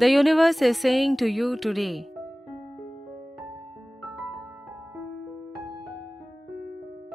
The universe is saying to you today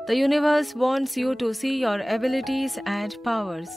The universe wants you to see your abilities and powers.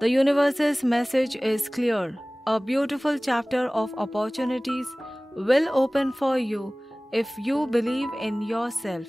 The universe's message is clear. A beautiful chapter of opportunities will open for you if you believe in yourself.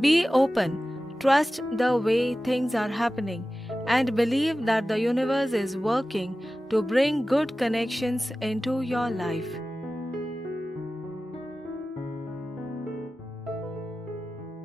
Be open, trust the way things are happening, and believe that the universe is working to bring good connections into your life.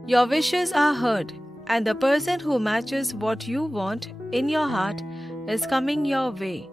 Your wishes are heard, and the person who matches what you want in your heart is coming your way.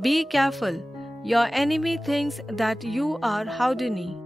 Be careful, your enemy thinks that you are Houdini.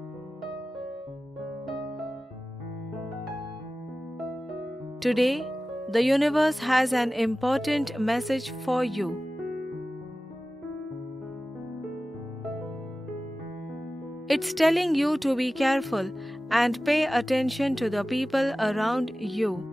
Today, the universe has an important message for you. It's telling you to be careful and pay attention to the people around you.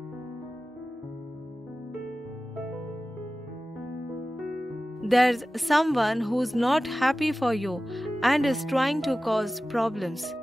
There's someone who's not happy for you and is trying to cause problems.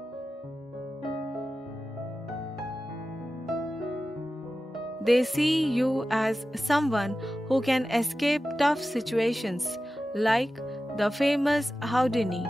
They see you as someone who can escape tough situations, like the famous Houdini.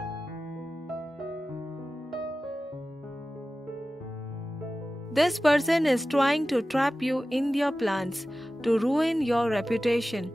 This person is trying to trap you in their plans to ruin your reputation,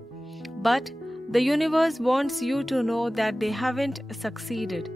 but the universe wants you to know that they haven't succeeded.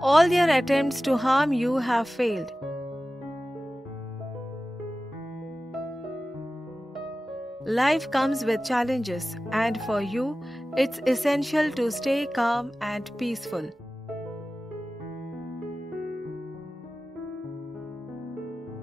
All their attempts to harm you have failed. Life comes with challenges, and for you, it's essential to stay calm and peaceful.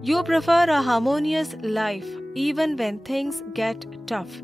You prefer a harmonious life even when things get tough.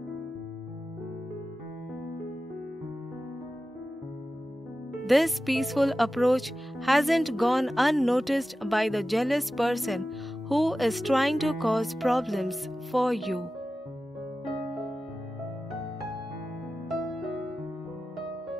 This peaceful approach hasn't gone unnoticed by the jealous person who is trying to cause problems for you.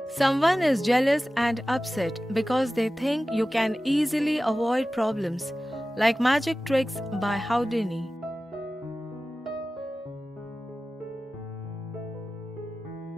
Someone is jealous and upset because they think you can easily avoid problems, like magic tricks by Houdini.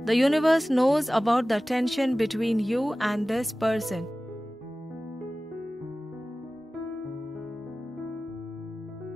The universe knows about the tension between you and this person.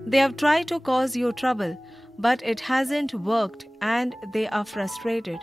They have tried to cause you trouble, but it hasn't worked and they are frustrated.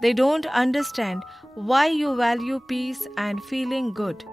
They don't understand why you value peace and feeling good.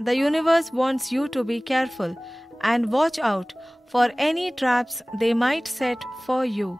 The universe wants you to be careful and watch out for any traps they might set for you.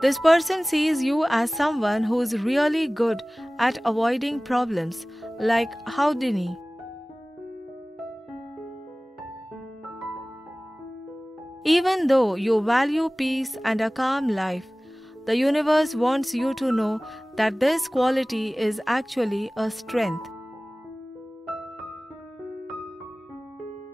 This person sees you as someone who is really good at avoiding problems, like Houdini. Even though you value peace and a calm life, the universe wants you to know that this quality is actually a strength.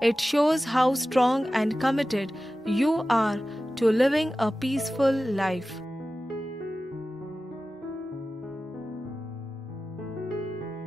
It shows how strong and committed you are to living a peaceful life.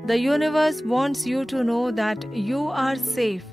The universe wants you to know that you are safe,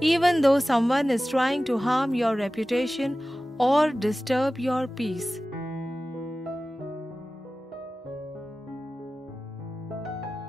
even though someone is trying to harm your reputation or disturb your peace.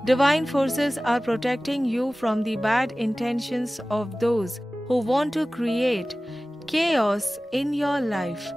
Divine forces are protecting you from the bad intentions of those who want to create chaos in your life.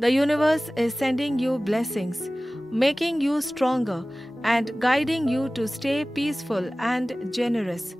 The universe is sending you blessings, making you stronger, and guiding you to stay peaceful and generous.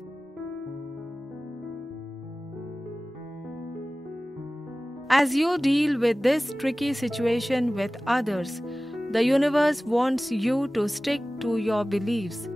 As you deal with this tricky situation with others, the universe wants you to stick to your beliefs.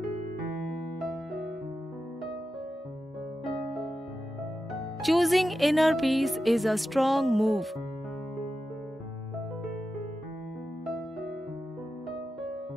Choosing inner peace is a strong move.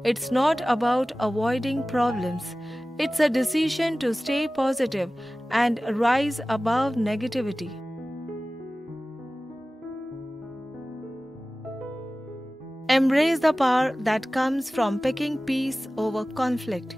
It's not about avoiding problems, it's a decision to stay positive and rise above negativity. Embrace the power that comes from picking peace over conflict.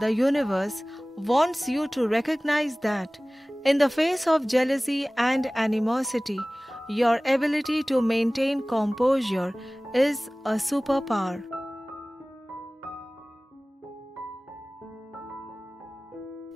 The universe wants you to recognize that, in the face of jealousy and animosity, your ability to maintain composure is a superpower.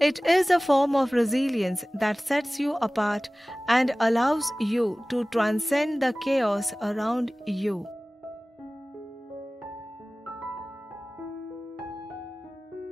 It is a form of resilience that sets you apart and allows you to transcend the chaos around you.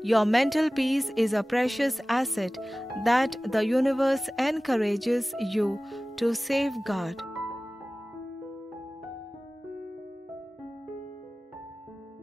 Your mental peace is a precious asset that the universe encourages you to safeguard.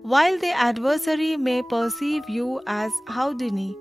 While the adversary may perceive you as Houdini,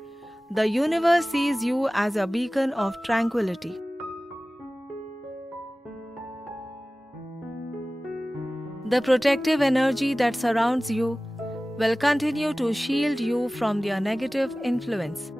the universe sees you as a beacon of tranquility. The protective energy that surrounds you will continue to shield you from their negative influence.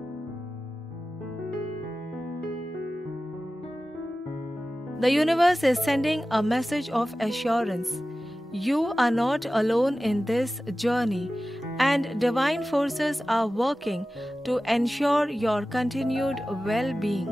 The universe is sending a message of assurance. You are not alone in this journey, and divine forces are working to ensure your continued well being.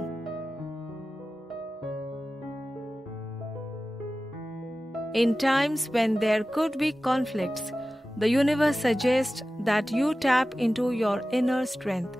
In times when there could be conflicts, the universe suggests that you tap into your inner strength.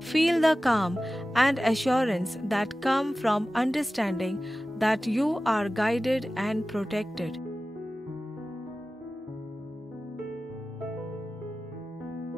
Feel the calm and assurance that come from understanding that you are guided and protected.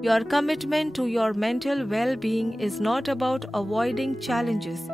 Your commitment to your mental well being is not about avoiding challenges.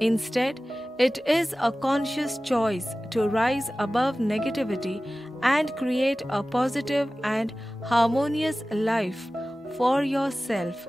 Instead, it is a conscious choice to rise above negativity and create a positive and harmonious life for yourself.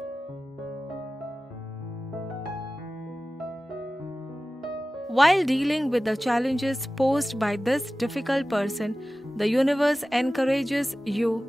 While dealing with the challenges posed by this difficult person, the universe encourages you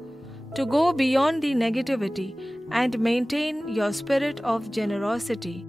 to go beyond the negativity and maintain your spirit of generosity.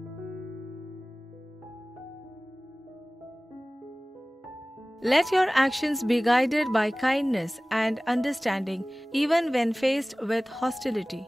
Let your actions be guided by kindness and understanding even when faced with hostility.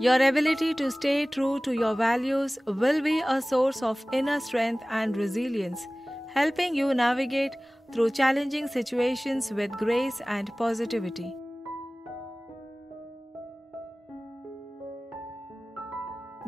Your ability to stay true to your values will be a source of inner strength and resilience, helping you navigate through challenging situations with grace and positivity.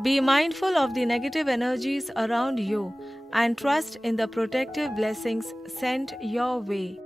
Be mindful of the negative energies around you and trust in the protective blessings sent your way.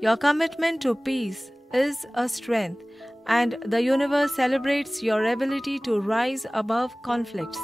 Your commitment to peace, is a strength, and the universe celebrates your ability to rise above conflicts.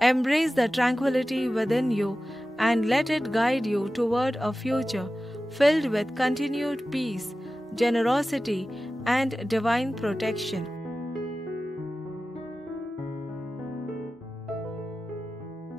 Embrace the tranquility within you and let it guide you toward a future filled with continued peace, generosity, and divine protection.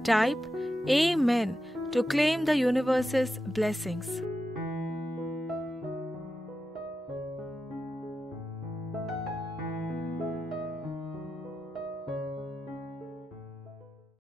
Type Amen to claim the universe's blessings.